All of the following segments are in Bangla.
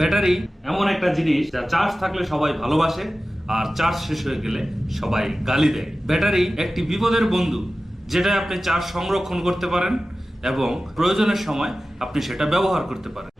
ব্যাটারি এমন একটা জিনিস যা চার্জ থাকলে সবাই ভালোবাসে আর চার্জ শেষ হয়ে গেলে সবাই গালি দেয়। ব্যাটারি একটি বিপদের বন্ধু যেটা আপনি চার্জ সংরক্ষণ করতে পারেন এবং প্রয়োজনের সময় আপনি সেটা ব্যবহার করতে পারেন।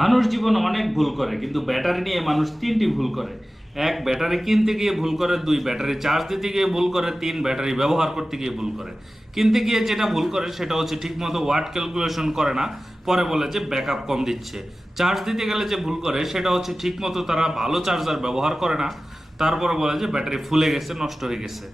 মানুষ জীবন অনেক ভুল করে, কিন্তু ব্যাটারি নিয়ে মানুষ তিনটি ভুল করে। এক ব্যাটারি কিনতে গিয়ে ভুল করে, দুই ব্যাটারি চার্জ দিতে গিয়ে ভুল করে, তিন ব্যাটারি ব্যবহার করতে গিয়ে ভুল করে। কিনতে গিয়ে যেটা ভুল করে সেটা হচ্ছে ঠিকমতো ওয়াট ক্যালকুলেশন করে না, পরে বলে যে ব্যাকআপ কম দিচ্ছে। চার্জ দিতে গেলে যে ভুল করে সেটা হচ্ছে ঠিকমতো তারা ভালো চার্জার ব্যবহার করে না, তারপরে বলে যে ব্যাটারি ফুলে গেছে, নষ্ট হয়ে গেছে।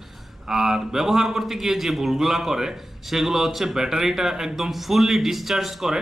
আর ব্যবহার করতে গিয়ে যে ভুলগুলা করে, সেগুলো হচ্ছে ব্যাটারিটা একদম ফুললি ডিসচার্জ করে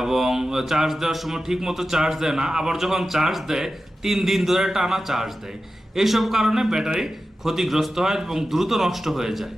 এবং চার্জ দেওয়ার সময় ঠিক মতো চার্জ দেয় না। আবার যখন চার্জ দেয় তিন দিন ধরে টানা চার্জ দেয়। এইসব কারণে ব্যাটারি ক্ষতিগ্রস্ত হয় এবং দ্রুত নষ্ট হয়ে যায়।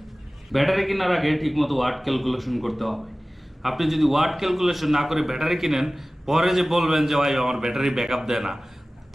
ব্যাটারি কেনার আগে ঠিকমতো ওয়াট ক্যালকুলেশন করতে হবে। আপনি যদি ওয়াট ক্যালকুলেশন না করে ব্যাটারি কিনেন, পরে যে বলবেন যে, ভাই, আমার ব্যাটারি ব্যাকআপ দেয় না,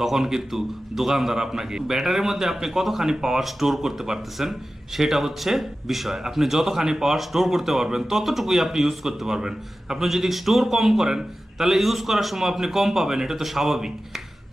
তখন কিন্তু দোকানদার আপনাকে, ব্যাটারির মধ্যে আপনি কতখানি পাওয়ার স্টোর করতে পারতেছেন, সেটা হচ্ছে বিষয়। আপনি যতখানি পাওয়ার স্টোর করতে পারবেন, ততটুকুই আপনি ইউজ করতে পারবেন। আপনি যদি স্টোর কম করেন, তাহলে ইউজ করার সময় আপনি কম পাবেন, এটা তো স্বাভাবিক।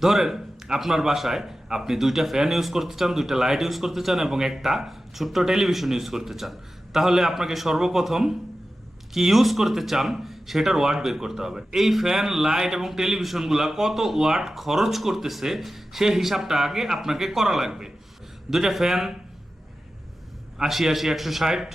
ধরেন আপনার বাসায় আপনি দুইটা ফ্যান ইউজ করতে চান, দুইটা লাইট ইউজ করতে চান এবং একটা ছোট্ট টেলিভিশন ইউজ করতে চান। তাহলে আপনাকে সর্বপ্রথম কি ইউজ করতে চান সেটার ওয়াট বের করতে হবে। এই ফ্যান লাইট এবং টেলিভিশনগুলো কত ওয়াট খরচ করতেছে সে হিসাবটা আগে আপনাকে করা লাগবে। দুইটা ফ্যান আশি আশি, একশো ষাট,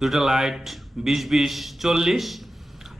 দুইটা লাইট বিশ বিশ, চল্লিশ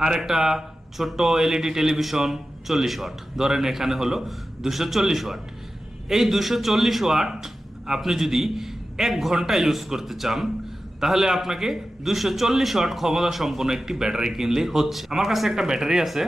আর একটা ছোট্ট এলইডি টেলিভিশন চল্লিশ ওয়াট। ধরেন এখানে হলো দুশো চল্লিশ ওয়াট। এই দুশো চল্লিশ ওয়াট আপনি যদি এক ঘণ্টা ইউজ করতে চান, তাহলে আপনাকে দুশো চল্লিশ ওয়াট ক্ষমতা সম্পন্ন একটি ব্যাটারি কিনলে হচ্ছে। আমার কাছে একটা ব্যাটারি আছে।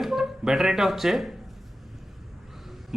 ব্যাটারিটা হচ্ছে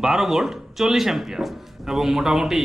বারো ভোল্ট চল্লিশ অ্যাম্পিয়ার এবং মোটামুটি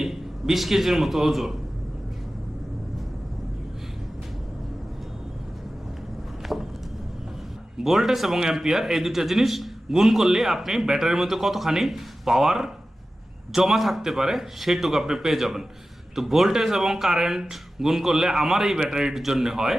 বিশ কেজির মতো ওজন। ভোল্টেজ এবং অ্যাম্পিয়ার এই দুটো জিনিস গুণ করলে আপনি ব্যাটারির মধ্যে কতখানি পাওয়ার জমা থাকতে পারে সেটুকু আপনি পেয়ে যাবেন। তো ভোল্টেজ এবং কারেন্ট গুণ করলে আমার এই ব্যাটারির জন্য হয়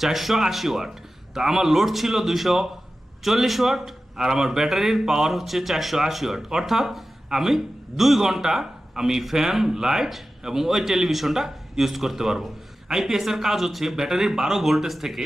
চারশো আশি ওয়াট তো আমার লোড ছিল দুশো চল্লিশ ওয়াট আর আমার ব্যাটারির পাওয়ার হচ্ছে চারশো আশি ওয়াট অর্থাৎ আমি দুই ঘণ্টা আমি ফ্যান লাইট এবং ওই টেলিভিশনটা ইউজ করতে পারব। আইপিএসের কাজ হচ্ছে ব্যাটারির বারো ভোল্টেজ থেকে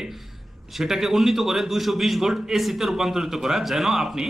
সেটাকে উন্নীত করে দুইশো বিশ ভোল্ট এসিতে রূপান্তরিত করা, যেন আপনি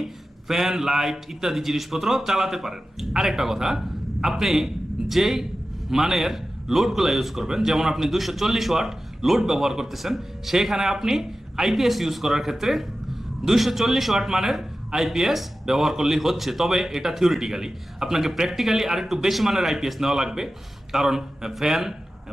ফ্যান, লাইট ইত্যাদি জিনিসপত্র চালাতে পারেন। আরেকটা কথা, আপনি যেই মানের লোডগুলো ইউজ করবেন, যেমন আপনি দুইশো চল্লিশ ওয়াট লোড ব্যবহার করতেছেন সেইখানে আপনি আইপিএস ইউজ করার ক্ষেত্রে দুইশো চল্লিশ ওয়াট মানের আইপিএস ব্যবহার করলেই হচ্ছে। তবে এটা থিওরিটিক্যালি আপনাকে প্র্যাকটিক্যালি আর একটু বেশি মানের আইপিএস নেওয়া লাগবে। কারণ ফ্যান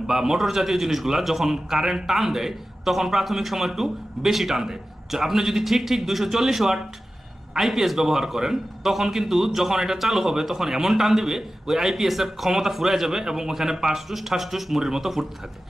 বা মোটর জাতীয় জিনিসগুলো যখন কারেন্ট টান দেয় তখন প্রাথমিক সময় একটু বেশি টান দেয়। আপনি যদি ঠিক ঠিক দুশো চল্লিশ ওয়াট আইপিএস ব্যবহার করেন, তখন কিন্তু যখন এটা চালু হবে, তখন এমন টান দিবে, ওই আইপিএস এর ক্ষমতা ফুরায় যাবে এবং ওখানে পাঁচ টুস, ঠাস টুস, মুড়ির মতো ফুটতে থাকে।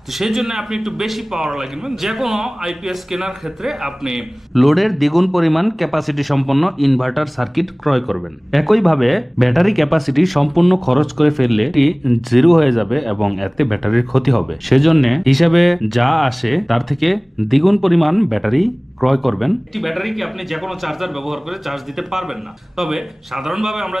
তো সেই জন্য আপনি একটু বেশি পাওয়ার লাগবেন যে কোনো আইপিএস কেনার ক্ষেত্রে আপনি লোডের দ্বিগুণ পরিমাণ ক্যাপাসিটি সম্পন্ন ইনভার্টার সার্কিট ক্রয় করবেন। একইভাবে ব্যাটারি ক্যাপাসিটি সম্পূর্ণ খরচ করে ফেললে এটি জিরো হয়ে যাবে এবং এতে ব্যাটারির ক্ষতি হবে। সেজন্য হিসাবে যা আসে তার থেকে দ্বিগুণ পরিমাণ ব্যাটারি ক্রয় করবেন। একটি ব্যাটারিকে আপনি যে কোনো চার্জার ব্যবহার করে চার্জ দিতে পারবেন না। তবে সাধারণভাবে আমরা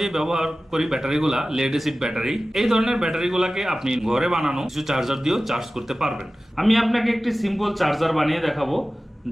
যে ব্যবহার করি ব্যাটারিগুলা লেড এসিড ব্যাটারি এই ধরনের ব্যাটারিগুলাকে আপনি ঘরে বানানো কিছু চার্জার দিয়েও চার্জ করতে পারবেন। আমি আপনাকে একটি সিম্পল চার্জার বানিয়ে দেখাবো,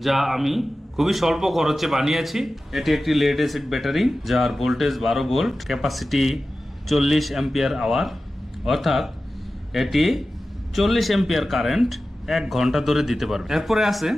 যা আমি খুবই স্বল্প খরচে বানিয়েছি। এটি একটি লেড এসিড ব্যাটারি যার ভোল্টেজ বারো ভোল্ট ক্যাপাসিটি চল্লিশ অ্যাম্পিয়ার আওয়ার অর্থাৎ এটি চল্লিশ অ্যাম্পিয়ার কারেন্ট এক ঘণ্টা ধরে দিতে পারবে। এরপরে আছে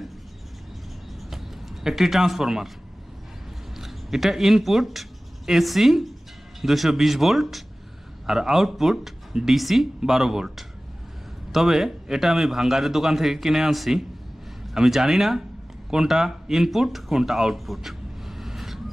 একটি ট্রান্সফরমার এটা ইনপুট এসি দুশো বিশ ভোল্ট আর আউটপুট ডিসি বারো ভোল্ট তবে এটা আমি ভাঙ্গারের দোকান থেকে কিনে আনছি। আমি জানি না কোনটা ইনপুট কোনটা আউটপুট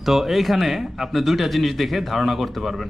তো এইখানে আপনি দুইটা জিনিস দেখে ধারণা করতে পারবেন।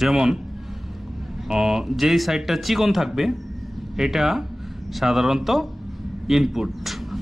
যেমন যেই সাইডটা চিকন থাকবে, এটা সাধারণত ইনপুট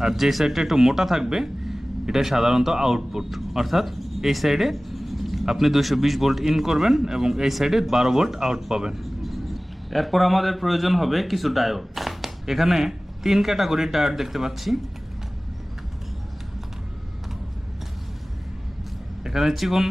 আর যেই সাইডটা একটু মোটা থাকবে এটা সাধারণত আউটপুট অর্থাৎ এই সাইডে আপনি দুশো ভোল্ট ইন করবেন এবং এই সাইডে বারো ভোল্ট আউট পাবেন। এরপর আমাদের প্রয়োজন হবে কিছু ডায়োড এখানে তিন ক্যাটাগরির ডায়োড দেখতে পাচ্ছি। এখানে চিকন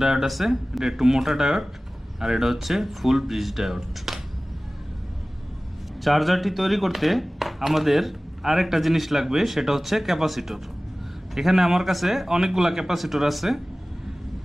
ডায়োড আছে, এটা একটু মোটা ডায়োড আর এটা হচ্ছে ফুল ব্রিজ ডায়োড চার্জারটি তৈরি করতে আমাদের আরেকটা জিনিস লাগবে, সেটা হচ্ছে ক্যাপাসিটর এখানে আমার কাছে অনেকগুলা ক্যাপাসিটর আছে,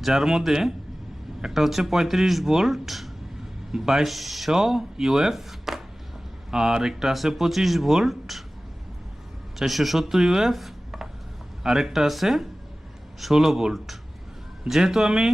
যার মধ্যে একটা হচ্ছে পঁয়ত্রিশ ভোল্ট, বাইশশো ইউএফ, আর একটা আছে পঁচিশ ভোল্ট, চারশো সত্তর ইউএফ আরেকটা আছে ষোলো ভোল্ট। যেহেতু আমি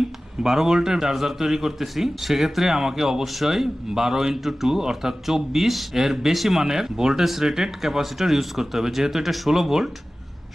বারো ভোল্টের চার্জার তৈরি করতেছি, সেক্ষেত্রে আমাকে অবশ্যই বারো ইন্টু টু অর্থাৎ চব্বিশ এর বেশি মানের ভোল্টেজ রেটেড ক্যাপাসিটর ইউজ করতে হবে, যেহেতু এটা ষোলো ভোল্ট।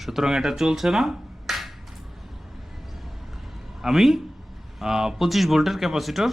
সুতরাং এটা চলছে না। আমি পঁচিশ ভোল্টের ক্যাপাসিটর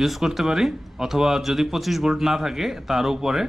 ইউজ করতে পারি, অথবা যদি পঁচিশ ভোল্ট না থাকে, তার উপরে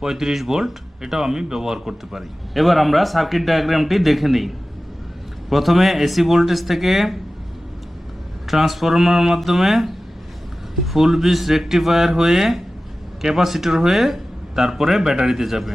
পঁয়ত্রিশ ভোল্ট এটাও আমি ব্যবহার করতে পারি। এবার আমরা সার্কিট ডায়াগ্রামটি দেখে নিই। প্রথমে এসি ভোল্টেজ থেকে ট্রান্সফরমারের মাধ্যমে ফুল ব্রিজ রেকটিফায়ার হয়ে ক্যাপাসিটর হয়ে তারপরে ব্যাটারিতে যাবে।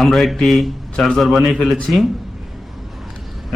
আমরা একটি চার্জার বানিয়ে ফেলেছি।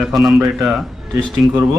এখন আমরা এটা টেস্টিং করব।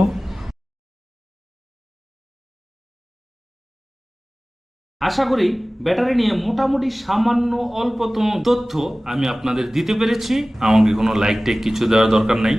আশা করি ব্যাটারি নিয়ে মোটামুটি সামান্য অল্পতম তথ্য আমি আপনাদের দিতে পেরেছি। আমাকে কোনো লাইক টেক কিছু দেওয়ার দরকার নাই।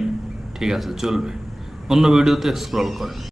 ঠিক আছে, চলবে। অন্য ভিডিওতে স্ক্রল করেন।